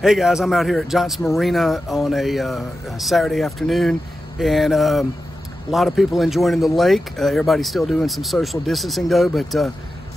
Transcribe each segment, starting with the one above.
Hey guys, I'm out here at Johnson Marina on a, uh, a Saturday afternoon, and um, a lot of people enjoying the lake. Uh, everybody's still doing some social distancing though, but uh,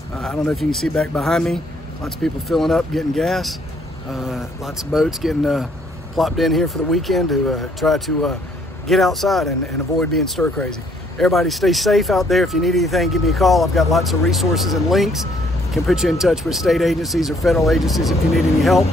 I don't know if you can see back behind me. Lots of people filling up, getting gas. Uh, lots of boats getting uh, plopped in here for the weekend to uh, try to get outside and, and avoid being stir crazy. Everybody stay safe out there. If you need anything, give me a call. I've got lots of resources and links. Can put you in touch with state agencies or federal agencies if you need any help.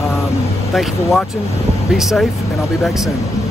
Um, thank you for watching. Be safe, and I'll be back soon.